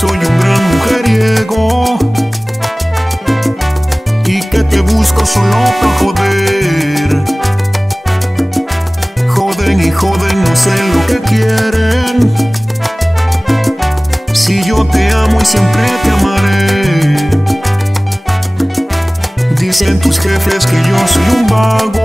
soy un gran mujeriego y que te busco solo para joder. Joden y joden, no sé lo que quieren. Si yo te amo y siempre te amaré. Dicen tus jefes que yo soy un vago,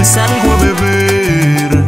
me salgo a beber.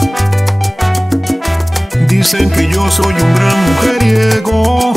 Dicen que yo soy un gran mujeriego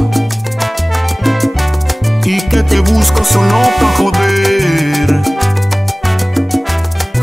Y que te busco solo para joder.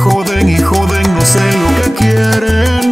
Joden y joden, no sé lo que quieren.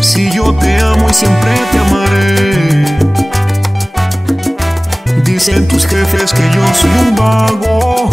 Si yo te amo y siempre te amaré. Dicen tus jefes que yo soy un vago,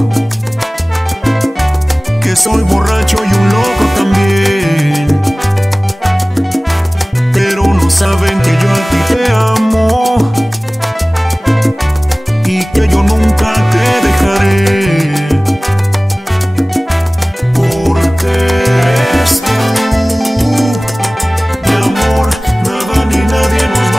soy borracho y un loco también. Pero no saben que yo a ti te amo y que yo nunca te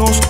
Pasamos